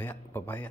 Papaya, papaya.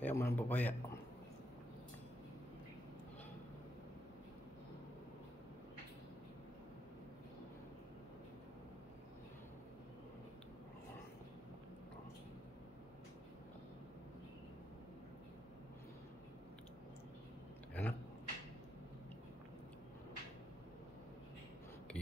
Kaya man papaya. Enak.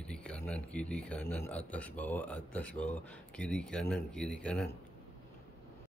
Kiri kanan, kiri kanan, atas bawah, atas bawah, kiri kanan, kiri kanan.